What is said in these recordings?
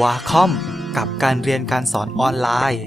วาคอมกับการเรียนการสอนออนไลน์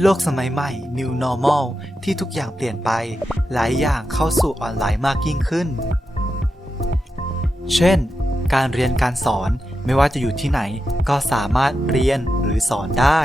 โลกสมัยใหม่ New Normal ที่ทุกอย่างเปลี่ยนไป หลายอย่างเข้าสู่ออนไลน์มากยิ่งขึ้น เช่น การเรียนการสอนไม่ว่าจะอยู่ที่ไหนก็สามารถเรียนหรือสอนได้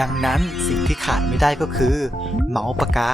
ดังนั้นสิ่งที่ขาดไม่ได้ก็คือ เมาส์ปากกา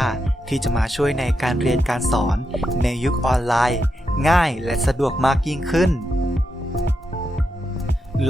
ที่จะมาช่วยในการเรียนการสอนในยุคออนไลน์ ง่ายและสะดวกมากยิ่งขึ้น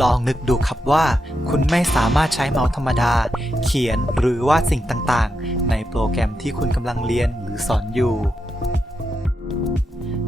ลองนึกดูครับว่า คุณไม่สามารถใช้เมาส์ธรรมดา เขียนหรือวาดสิ่งต่างๆ ในโปรแกรมที่คุณกำลังเรียนหรือสอนอยู่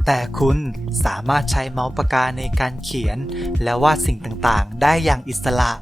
แต่คุณสามารถใช้เมาส์ปากกาในการเขียน และวาดสิ่งต่างๆ ได้อย่างอิสระ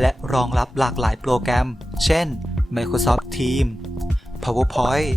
และรองรับหลากหลายโปรแกรม เช่น Microsoft Teams PowerPoint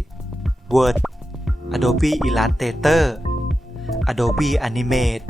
Word Adobe Illustrator Adobe Animate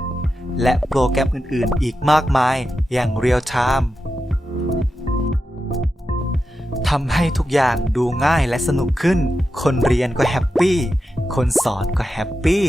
และโปรแกรมอื่น ๆ อีกมากมายอย่าง Real Time ทำให้ทุกอย่างดูง่ายและสนุกขึ้น คนเรียนก็แฮปปี้ คนสอนก็แฮปปี้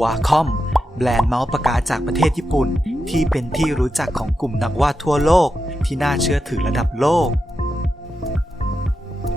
วาคอมแบรนด์เมาส์ปากกาจากประเทศญี่ปุ่น ที่เป็นที่รู้จักของกลุ่มนักวาดทั่วโลก ที่น่าเชื่อถือระดับโลก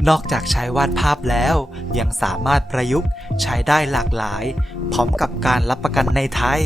นอกจากใช้วาดภาพแล้ว ยังสามารถประยุกต์ใช้ได้หลากหลาย พร้อมกับการรับประกันในไทย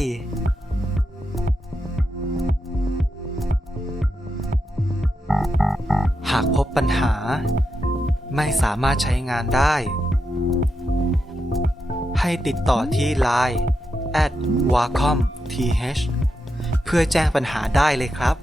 หากพบปัญหา ไม่สามารถใช้งานได้ ให้ติดต่อที่ Line at wacom th เพื่อแจ้งปัญหาได้เลยครับ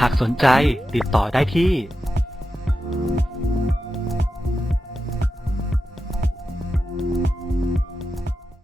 หากสนใจติดต่อได้ที่